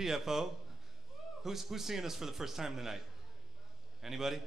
PFO. Who's, who's seeing us for the first time tonight? Anybody?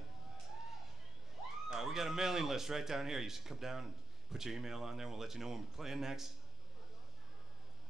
All right, we got a mailing list right down here. You should come down and put your email on there. We'll let you know when we're playing next.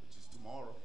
Which is tomorrow.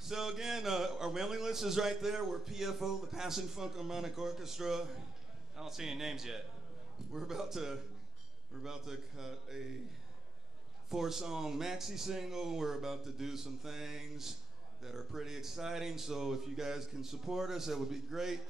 So again, uh, our mailing list is right there. We're PFO, the Passing Funkharmonic Orchestra. I don't see any names yet. We're about to we're about to cut a four song maxi single. We're about to do some things that are pretty exciting. So if you guys can support us, that would be great.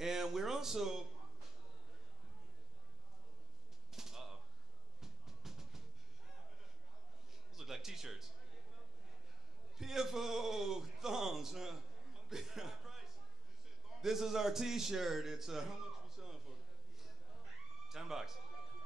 And we're also t-shirts. PFO thongs. huh? this is our T-shirt. It's uh, how much we selling for? Ten bucks.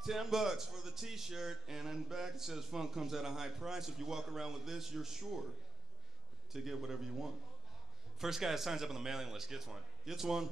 Ten bucks for the T-shirt, and in the back it says "Funk comes at a high price." If you walk around with this, you're sure to get whatever you want. First guy that signs up on the mailing list gets one. Gets one.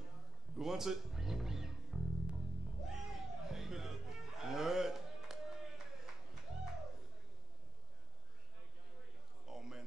Who wants it?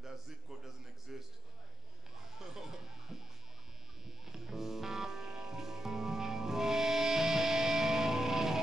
Man, that zip code doesn't exist.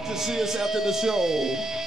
To see us after the show.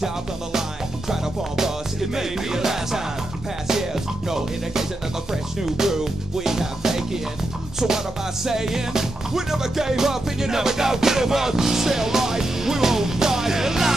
Jobs on the line, try to bump us, it may be the last time. Past years, no indication of the fresh new groove we have taken. So what am I saying? We never gave up and you never got rid of us. Stay alive, we won't die.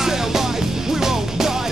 Stay alive, we won't die.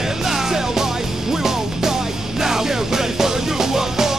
Stay alive, we won't die. Now get ready for the new world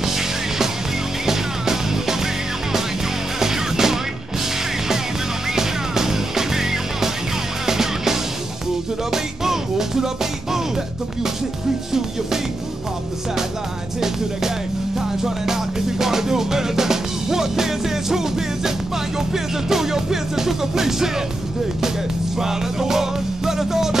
to the beat, move. Let the music reach to your feet. Off the sidelines, into the game. Time's running out if you're gonna do anything. What business, who business? Mind your business, do your business to completion. They kick it, smile at the world. Let us all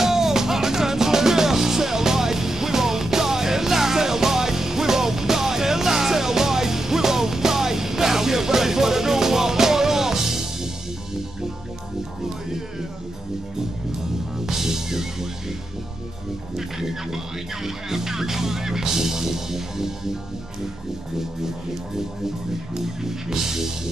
Stay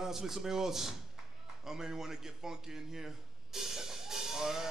No más, mis amigos. How many want to get funky in here? All right.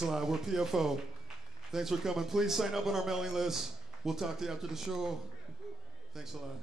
Thanks a lot. We're PFO. Thanks for coming. Please sign up on our mailing list. We'll talk to you after the show. Thanks a lot.